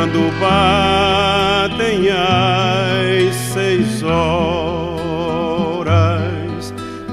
quando batem as seis horas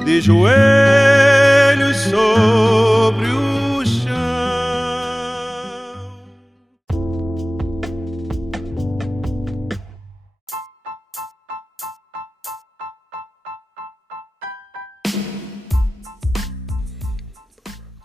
de joelhos sobre o chão.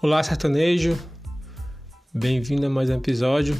Olá, sertanejo. Bem-vindo a mais um episódio.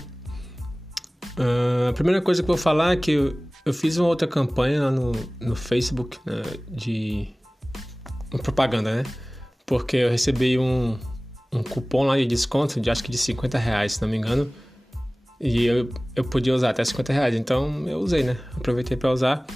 Uh, a primeira coisa que eu vou falar é que eu, eu fiz uma outra campanha lá no, no Facebook né, de propaganda, né? Porque eu recebi um, um cupom lá de desconto de acho que de 50 reais, se não me engano. E eu, eu podia usar até 50 reais, então eu usei, né? Aproveitei para usar.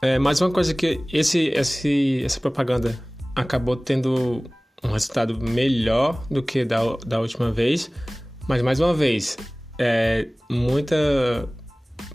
É, mas uma coisa que esse, esse, essa propaganda acabou tendo um resultado melhor do que da, da última vez. Mas mais uma vez, é muita,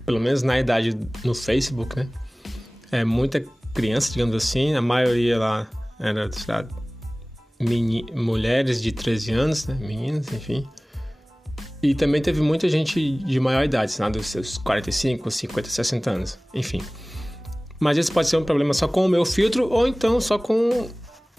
pelo menos na idade no Facebook, né? É muita criança, digamos assim, a maioria lá era lá, meni, mulheres de 13 anos, né? meninas, enfim. E também teve muita gente de maior idade, lá dos seus 45, 50, 60 anos, enfim. Mas isso pode ser um problema só com o meu filtro ou então só com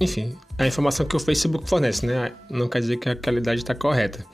enfim, a informação que o Facebook fornece, né? Não quer dizer que a qualidade está correta.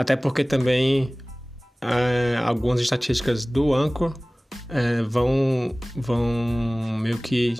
Até porque também é, algumas estatísticas do Anchor é, vão, vão meio que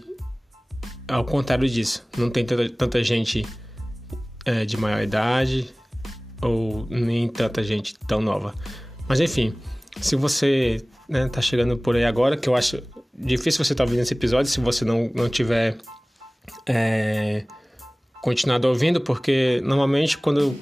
ao contrário disso. Não tem tanta, tanta gente é, de maior idade ou nem tanta gente tão nova. Mas enfim, se você né, tá chegando por aí agora, que eu acho difícil você estar tá ouvindo esse episódio se você não, não tiver é, continuado ouvindo, porque normalmente quando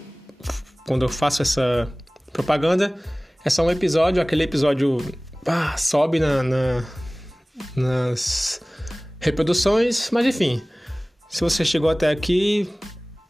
quando eu faço essa propaganda é só um episódio, aquele episódio ah, sobe na, na, nas reproduções, mas enfim, se você chegou até aqui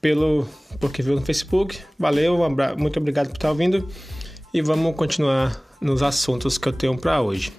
pelo porque viu no Facebook, valeu, muito obrigado por estar ouvindo e vamos continuar nos assuntos que eu tenho para hoje.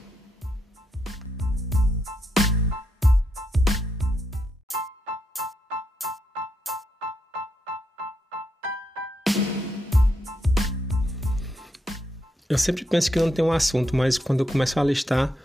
Eu sempre penso que não tem um assunto, mas quando eu começo a listar,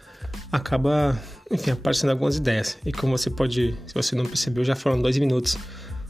acaba, enfim, aparecendo algumas ideias. E como você pode, se você não percebeu, já foram dois minutos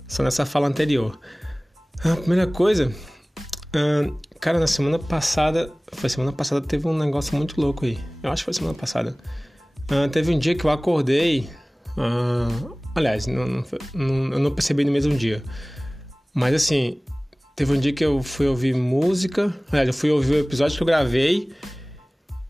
só nessa fala anterior. A primeira coisa, uh, cara, na semana passada, foi semana passada, teve um negócio muito louco aí. Eu acho que foi semana passada. Uh, teve um dia que eu acordei, aliás, não, não, eu não percebi no mesmo dia. Mas assim, Teve um dia que eu fui ouvir música, aliás, eu fui ouvir o episódio que eu gravei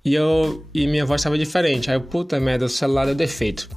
e, eu, e minha voz estava diferente. Aí eu, puta merda, o celular deu defeito.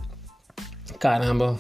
Caramba,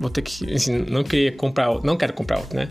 vou ter que. Assim, não queria comprar não quero comprar outro, né?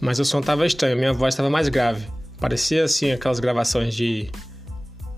Mas o som tava estranho, minha voz estava mais grave. Parecia assim aquelas gravações de,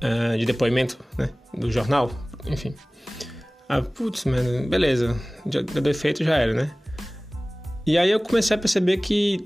uh, de depoimento, né? Do jornal, enfim. Ah, putz, mano, beleza, deu defeito já era, né? E aí eu comecei a perceber que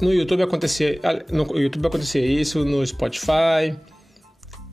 no YouTube acontecia, no YouTube acontecia isso, no Spotify.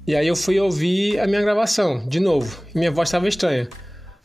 E aí eu fui ouvir a minha gravação de novo. E minha voz estava estranha.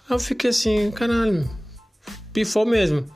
Aí eu fiquei assim, caralho, pifou mesmo.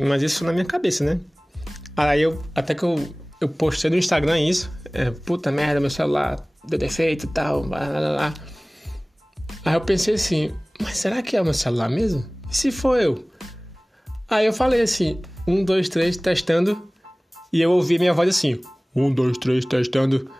Mas isso na minha cabeça, né? Aí eu, até que eu, eu postei no Instagram isso. É, puta merda, meu celular deu defeito e tal. Blá, blá, blá. Aí eu pensei assim, mas será que é o meu celular mesmo? E se for eu? Aí eu falei assim, um, dois, três, testando. E eu ouvi minha voz assim: um, dois, três, testando.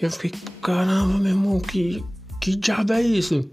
Eu fiquei, caramba, meu irmão, que, que diabo é isso?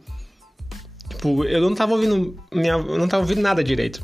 Tipo, eu não tava ouvindo. Minha, não tava ouvindo nada direito.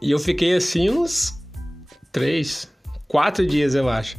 E eu fiquei assim uns três, quatro dias, eu acho.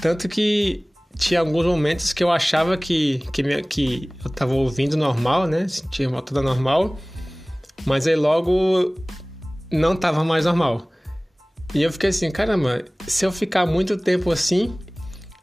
Tanto que tinha alguns momentos que eu achava que, que, minha, que eu tava ouvindo normal, né? Sentia uma toda normal. Mas aí logo não tava mais normal. E eu fiquei assim, caramba, se eu ficar muito tempo assim,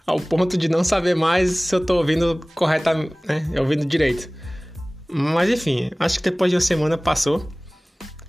ao ponto de não saber mais se eu tô ouvindo corretamente, né? Ouvindo direito. Mas enfim, acho que depois de uma semana passou.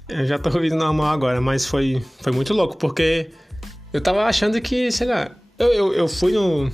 Eu já tô ouvindo normal agora, mas foi, foi muito louco, porque eu tava achando que, sei lá, eu, eu, eu fui no.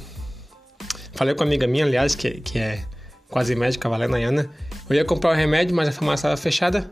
Falei com uma amiga minha, aliás, que, que é quase médica, Valena Ayana. Eu ia comprar o remédio, mas a farmácia estava fechada.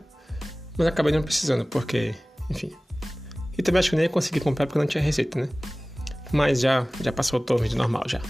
Mas acabei não precisando, porque, enfim, e também acho que nem consegui comprar porque não tinha receita, né? Mas já, já passou o torre de normal já.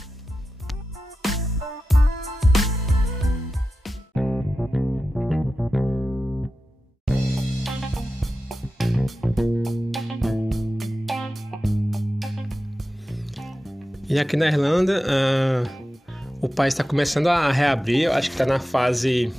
E aqui na Irlanda, uh, o país está começando a reabrir. Eu acho que está na fase.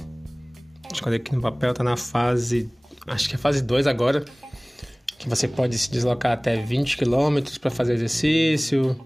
Deixa eu aqui no papel, está na fase. Acho que é fase 2 agora. Que você pode se deslocar até 20 km para fazer exercício.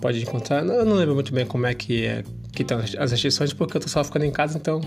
Pode encontrar. Eu não lembro muito bem como é que é que estão as restrições, porque eu tô só ficando em casa, então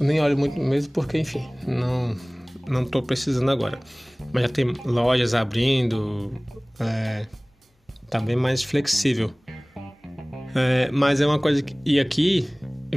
eu nem olho muito mesmo, porque enfim, não não tô precisando agora. Mas já tem lojas abrindo, é, tá bem mais flexível. É, mas é uma coisa que. E aqui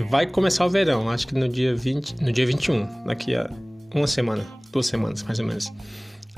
vai começar o verão, acho que no dia 20, no dia 21, daqui a uma semana, duas semanas mais ou menos.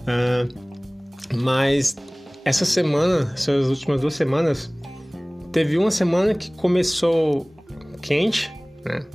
É, mas essa semana, essas últimas duas semanas, teve uma semana que começou quente, né?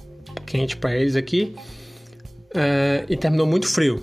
Quente para eles aqui, é, e terminou muito frio.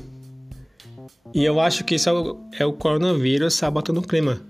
E eu acho que isso é o, é o coronavírus sabotando o clima.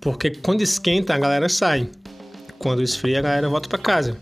Porque quando esquenta, a galera sai. Quando esfria, a galera volta para casa.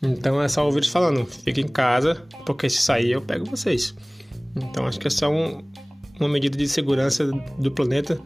Então é só ouvir falando: fica em casa, porque se sair eu pego vocês. Então acho que é só um, uma medida de segurança do planeta,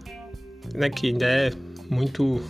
né, que ainda é muito,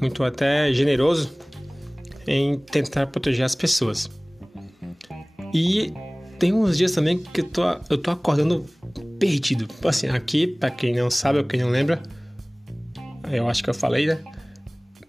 muito até generoso em tentar proteger as pessoas. E tem uns dias também que eu tô, eu tô acordando perdido. Assim, aqui, para quem não sabe ou quem não lembra, eu acho que eu falei, né?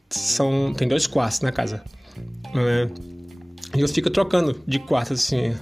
São, tem dois quartos na casa. É, e eu fico trocando de quarto, assim.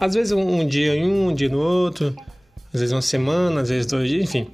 Às vezes um, um, dia em um, um dia no outro. Às vezes uma semana, às vezes dois dias, enfim.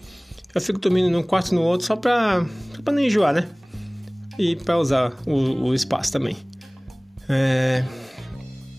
Eu fico dormindo num quarto no outro só pra, só pra não enjoar, né? E pra usar o, o espaço também. É,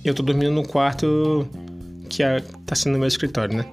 eu tô dormindo no quarto que é, tá sendo meu escritório, né?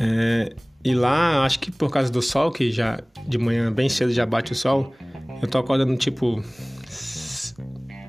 É, e lá, acho que por causa do sol, que já de manhã bem cedo já bate o sol, eu tô acordando tipo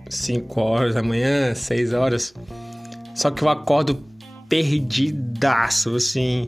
5 horas da manhã, 6 horas. Só que eu acordo perdidaço, assim.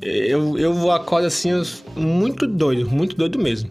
Eu, eu acordo assim, muito doido, muito doido mesmo.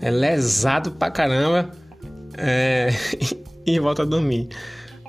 É lesado pra caramba é, e volto a dormir.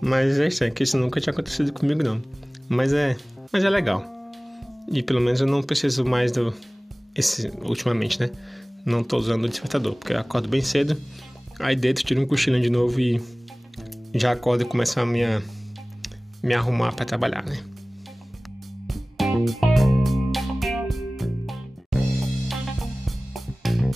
Mas é estranho, que isso nunca tinha acontecido comigo não. Mas é, mas é legal. E pelo menos eu não preciso mais do. Esse, ultimamente, né? Não tô usando o despertador, porque eu acordo bem cedo, aí deito, tiro um cochilinho de novo e já acordo e começo a minha, me arrumar para trabalhar, né?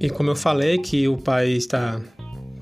E como eu falei que o país está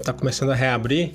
tá começando a reabrir,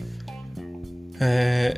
é,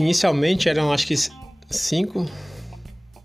Inicialmente eram acho que cinco,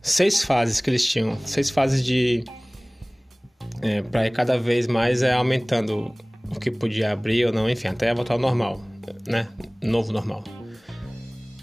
seis fases que eles tinham, seis fases de é, para cada vez mais é aumentando o que podia abrir ou não, enfim, até voltar ao normal, né? Novo normal.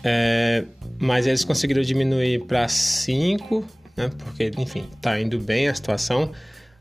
É, mas eles conseguiram diminuir para cinco, né? Porque, enfim, tá indo bem a situação,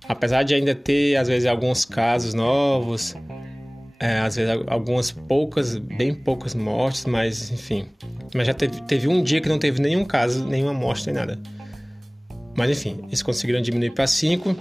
apesar de ainda ter às vezes alguns casos novos, é, às vezes algumas poucas, bem poucas mortes, mas enfim. Mas já teve, teve um dia que não teve nenhum caso, nenhuma morte, nem nada. Mas enfim, eles conseguiram diminuir para 5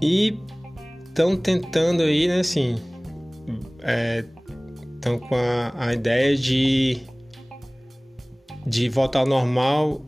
e estão tentando aí, né, assim. Estão é, com a, a ideia de, de voltar ao normal.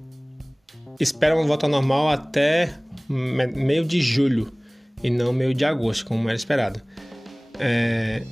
Esperam voltar ao normal até meio de julho e não meio de agosto, como era esperado. É,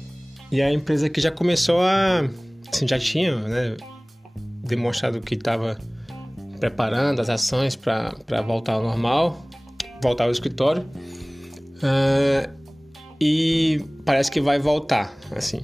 e a empresa aqui já começou a. Assim, já tinha né, demonstrado que estava preparando as ações para voltar ao normal, voltar ao escritório. Uh, e parece que vai voltar, assim.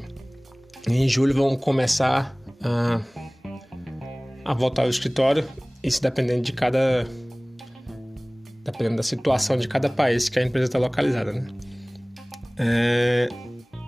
Em julho vão começar a, a voltar ao escritório, isso dependendo de cada dependendo da situação de cada país que a empresa está localizada, né? É,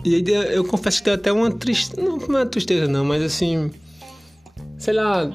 e eu confesso que deu até uma tristeza. Não, não é tristeza, não, mas assim. Sei lá.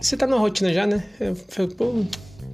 Você tá numa rotina já, né? Eu falei, pô,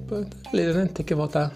pô beleza, né? Tem que voltar.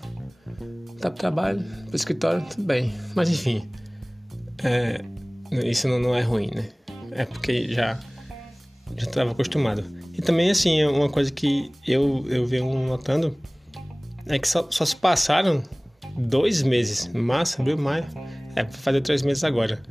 Tá pro trabalho, pro escritório, tudo bem. Mas enfim. É, isso não, não é ruim, né? É porque já. Já estava acostumado. E também, assim, uma coisa que eu, eu venho notando é que só, só se passaram dois meses, março, abril, maio. É, fazer três meses agora.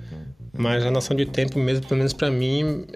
Mas a noção de tempo, mesmo, pelo menos para mim,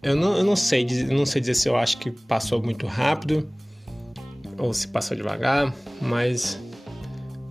eu não, eu não sei, eu não sei dizer se eu acho que passou muito rápido ou se passou devagar, mas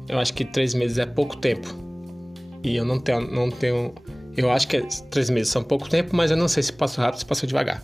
eu acho que três meses é pouco tempo. E eu não tenho, não tenho. Eu acho que três meses são pouco tempo, mas eu não sei se passou rápido se passou devagar.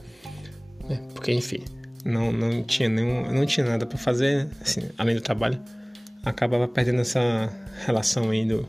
Né? Porque, enfim, não, não tinha nenhum, não tinha nada para fazer, assim, além do trabalho. Acabava perdendo essa relação aí do,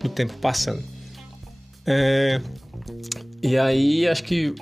do tempo passando. É, e aí acho que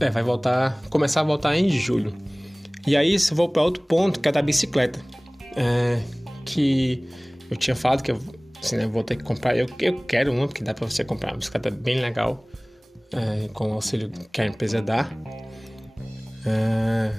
é, vai voltar, começar a voltar em julho. E aí eu vou para outro ponto que é da bicicleta, é, que eu tinha falado que eu assim, né, vou ter que comprar. Eu, eu quero uma porque dá para você comprar uma bicicleta bem legal é, com o auxílio que a empresa dá. É,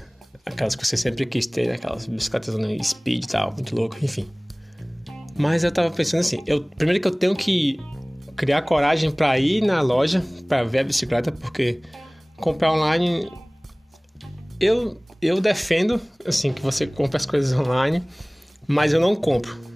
aquelas que você sempre quis ter, né, aquelas bicicletas no speed e tal, muito louco, enfim. Mas eu tava pensando assim, eu primeiro que eu tenho que criar coragem para ir na loja para ver a bicicleta, porque comprar online eu eu defendo assim que você compre as coisas online, mas eu não compro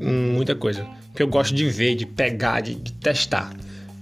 muita coisa, porque eu gosto de ver, de pegar, de, de testar,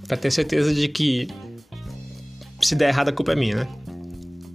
para ter certeza de que se der errado a culpa é minha, né?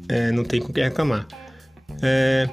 É, não tem com quem reclamar. É,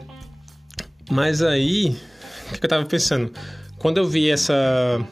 mas aí, o que eu tava pensando? Quando eu vi essa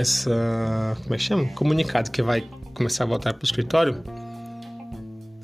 essa. Como é que chama? Comunicado que vai começar a voltar para o escritório.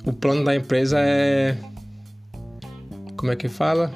O plano da empresa é. Como é que fala?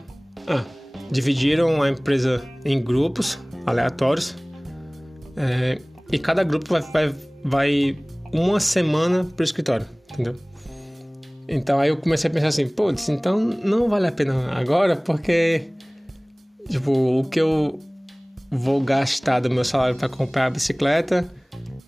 Ah, dividiram a empresa em grupos aleatórios. É, e cada grupo vai, vai, vai uma semana para o escritório, entendeu? Então aí eu comecei a pensar assim, putz, então não vale a pena agora, porque tipo, o que eu vou gastar do meu salário para comprar a bicicleta,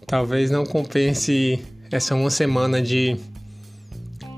talvez não compense essa uma semana de,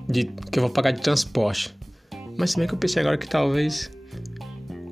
de que eu vou pagar de transporte. Mas se bem que eu pensei agora que talvez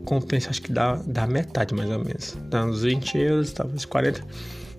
compense, acho que dá, dá metade mais ou menos. Dá uns 20 euros, talvez 40.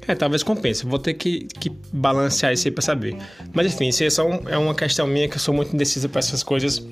É, talvez compense. Vou ter que, que balancear isso aí pra saber. Mas enfim, isso é, só um, é uma questão minha que eu sou muito indecisa para essas coisas.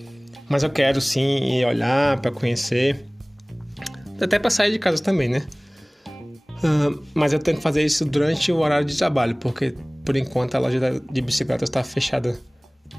Mas eu quero sim ir olhar para conhecer até para sair de casa também, né? Uh, mas eu tenho que fazer isso durante o horário de trabalho, porque por enquanto a loja de bicicletas está fechada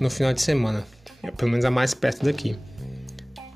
no final de semana, é, pelo menos a mais perto daqui.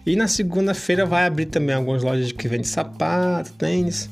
E na segunda-feira vai abrir também algumas lojas que vendem sapato, tênis.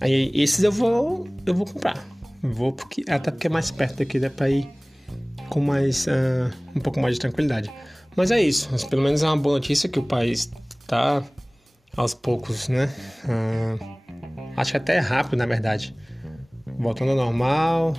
Aí esses eu vou eu vou comprar. Vou porque até porque é mais perto daqui dá para ir com mais uh, um pouco mais de tranquilidade. Mas é isso, mas pelo menos é uma boa notícia que o país está aos poucos, né? Ah, acho que até é rápido, na verdade. Voltando ao normal.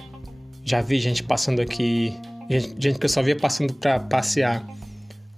Já vi gente passando aqui. Gente que eu só via passando para passear.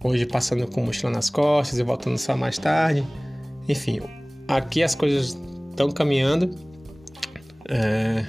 Hoje passando com mochila nas costas e voltando só mais tarde. Enfim, aqui as coisas estão caminhando. É...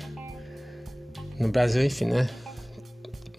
No Brasil, enfim, né?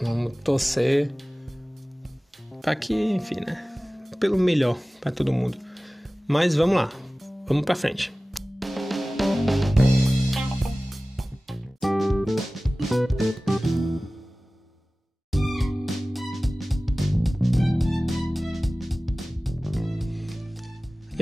Vamos torcer para que, enfim, né? Pelo melhor para todo mundo. Mas vamos lá, vamos para frente.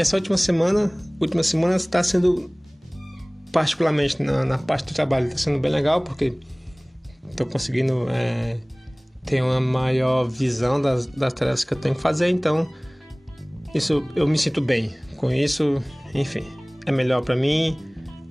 E essa última semana, última semana está sendo particularmente na, na parte do trabalho está sendo bem legal porque estou conseguindo é, ter uma maior visão das, das tarefas que eu tenho que fazer, então isso eu me sinto bem com isso, enfim, é melhor para mim,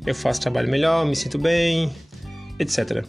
eu faço trabalho melhor, me sinto bem, etc.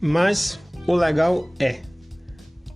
Mas o legal é,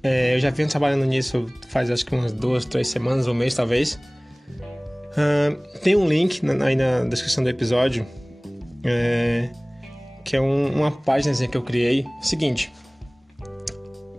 é eu já venho trabalhando nisso faz acho que umas duas, três semanas, um mês talvez. Uh, tem um link na, aí na descrição do episódio é, que é um, uma página que eu criei. Seguinte,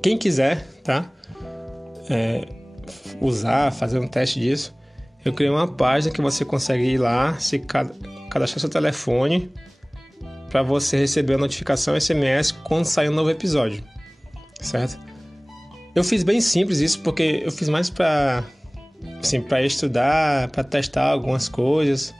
quem quiser, tá? É, usar, fazer um teste disso, eu criei uma página que você consegue ir lá, se cadastrar seu telefone para você receber a notificação SMS quando sair um novo episódio, certo? Eu fiz bem simples isso porque eu fiz mais para assim, para estudar, para testar algumas coisas,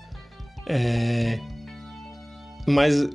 é... mas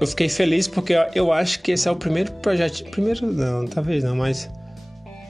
eu fiquei feliz porque eu acho que esse é o primeiro projeto, primeiro não, talvez não, mas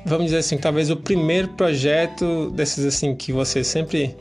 vamos dizer assim, talvez o primeiro projeto desses assim que você sempre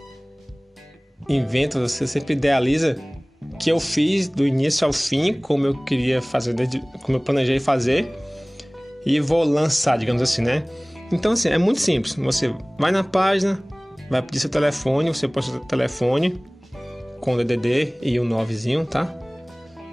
inventa, você sempre idealiza, que eu fiz do início ao fim, como eu queria fazer, como eu planejei fazer, e vou lançar, digamos assim, né? Então, assim, é muito simples. Você vai na página, vai pedir seu telefone, você põe seu telefone com o DDD e o 9zinho, tá?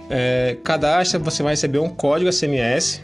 É, cadastra, você vai receber um código SMS.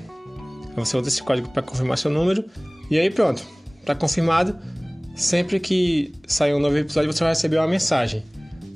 Você usa esse código para confirmar seu número. E aí pronto, está confirmado. Sempre que sair um novo episódio, você vai receber uma mensagem.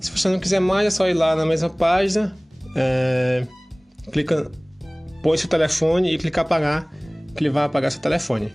Se você não quiser mais, é só ir lá na mesma página, é, clica, põe seu telefone e clicar apagar, que ele vai apagar seu telefone.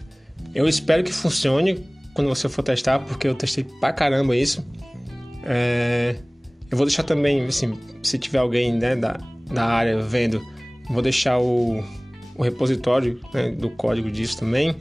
Eu espero que funcione quando você for testar, porque eu testei pra caramba isso. É, eu vou deixar também, assim, se tiver alguém né, da, da área vendo, vou deixar o, o repositório né, do código disso também.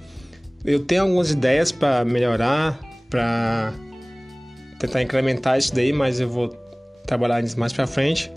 Eu tenho algumas ideias para melhorar, para tentar incrementar isso daí, mas eu vou trabalhar nisso mais para frente.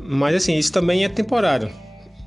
Mas assim, isso também é temporário,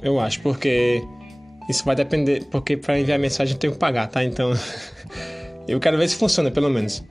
eu acho, porque isso vai depender, porque para enviar mensagem eu tenho que pagar, tá? Então eu quero ver se funciona, pelo menos.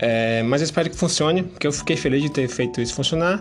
É, mas eu espero que funcione, porque eu fiquei feliz de ter feito isso funcionar.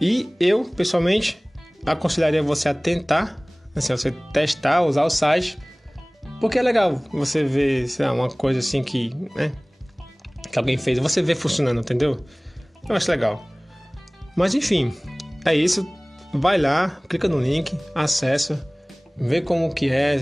E eu, pessoalmente, aconselharia você a tentar, assim, você testar, usar o site, porque é legal você ver, sei lá, uma coisa assim que, né, que alguém fez, você vê funcionando, entendeu? Eu acho legal. Mas enfim, é isso. Vai lá, clica no link, acessa, vê como que é.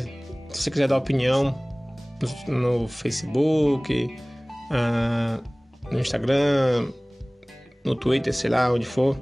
Se você quiser dar opinião no, Facebook, uh, no Instagram, no Twitter, sei lá, onde for.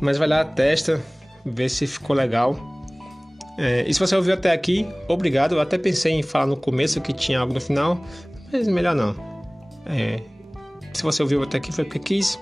Mas vai lá, testa, vê se ficou legal. É, e se você ouviu até aqui, obrigado. Eu até pensei em falar no começo que tinha algo no final, mas melhor não. É, se você ouviu até aqui foi porque quis.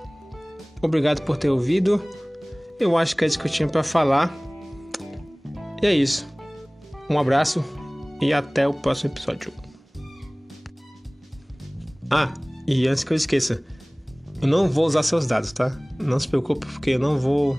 Obrigado por ter ouvido. Eu acho que é isso que eu tinha para falar. E é isso. Um abraço e até o próximo episódio. Ah, e antes que eu esqueça, eu não vou usar seus dados, tá? Não se preocupe, porque eu não vou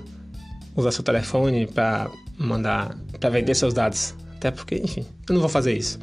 usar seu telefone para mandar, para vender seus dados. Até porque, enfim, eu não vou fazer isso.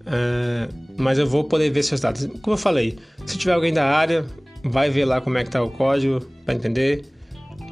Uh, mas eu vou poder ver seus dados. Como eu falei, se tiver alguém da área, vai ver lá como é que tá o código para entender.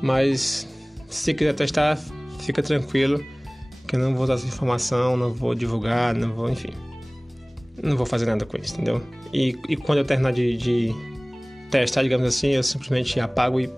Mas se quiser testar, fica tranquilo que eu não vou usar essa informação, não vou divulgar, não vou, enfim. Não vou fazer nada com isso, entendeu? E, e quando eu terminar de, de testar, digamos assim, eu simplesmente apago e,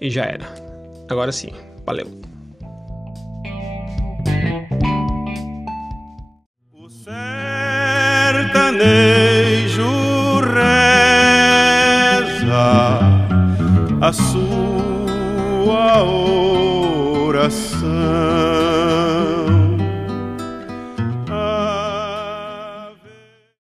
e já era. Agora sim, valeu. O sertanejo reza a sua oração.